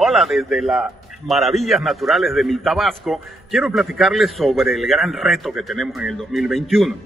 hola desde las maravillas naturales de mi Tabasco. Quiero platicarles sobre el gran reto que tenemos en el 2021.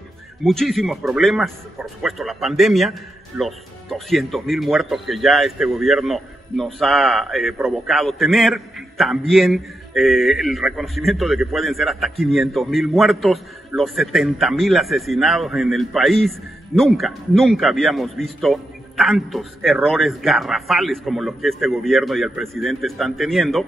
Muchísimos problemas, por supuesto la pandemia, los 200 mil muertos que ya este gobierno nos ha eh, provocado tener, también eh, el reconocimiento de que pueden ser hasta 500 mil muertos, los 70 mil asesinados en el país. Nunca, nunca habíamos visto tantos errores garrafales como los que este gobierno y el presidente están teniendo.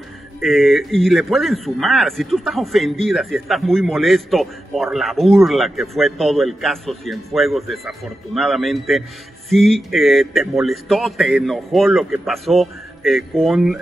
Eh, y le pueden sumar, si tú estás ofendida, si estás muy molesto por la burla que fue todo el caso Cienfuegos, desafortunadamente, si eh, te molestó, te enojó lo que pasó eh, con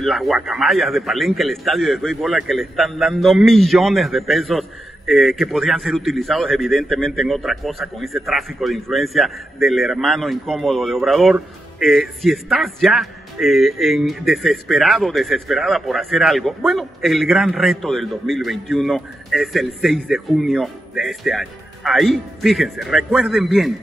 las guacamayas de Palenque, el estadio de béisbol que le están dando millones de pesos eh, que podrían ser utilizados evidentemente en otra cosa con ese tráfico de influencia del hermano incómodo de Obrador. Eh, si estás ya eh, en desesperado, desesperada por hacer algo, bueno, el gran reto del 2021 es el 6 de junio de este año. Ahí, fíjense, recuerden bien,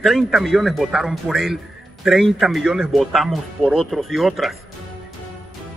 30 millones votaron por él, 30 millones votamos por otros y otras.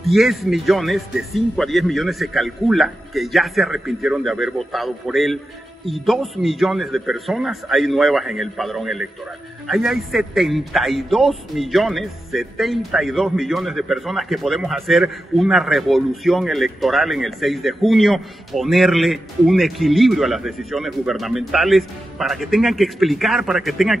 10 millones, de 5 a 10 millones se calcula que ya se arrepintieron de haber votado por él y 2 millones de personas hay nuevas en el padrón electoral. Ahí hay 72 millones, 72 millones de personas que podemos hacer una revolución electoral en el 6 de junio, ponerle un equilibrio a las decisiones gubernamentales para que tengan que explicar, para que tengan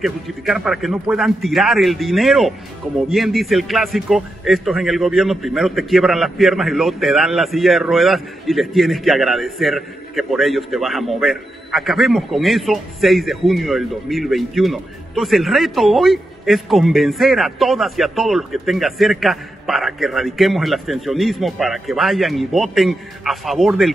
que justificar, para que no puedan tirar el dinero. Como bien dice el clásico, estos en el gobierno primero te quiebran las piernas y luego te dan la silla de ruedas y les tienes que agradecer que por ellos te vas a mover. Acabemos con eso 6 de junio del 2021. Entonces el reto hoy es convencer a todas y a todos los que tenga cerca para que radiquemos el abstencionismo, para que vayan y voten a favor del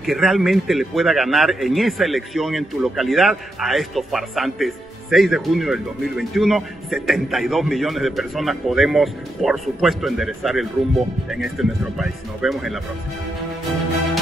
que realmente le pueda ganar en esa elección en tu localidad a estos farsantes 6 de junio del 2021, 72 millones de personas podemos, por supuesto, enderezar el rumbo en este nuestro país. Nos vemos en la próxima.